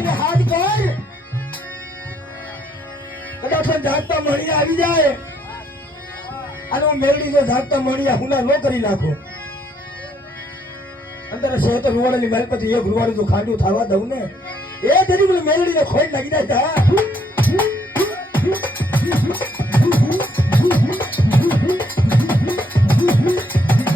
આપીને હાથ કર કદાચ ધાકતા મણી આવી જાય. અને મેલડી જો ધાકતા મણી હુના લો કરી નાખો. અંદર છે તો રૂવાડેલી મારી પછી એક રૂવાડું જો ખાંડું થવા દઉં ને. એ તરીકે મેલડીને ખોઈ નાખી દે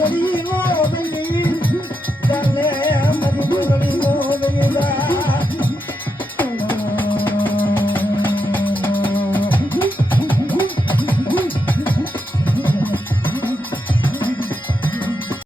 தெரியுமா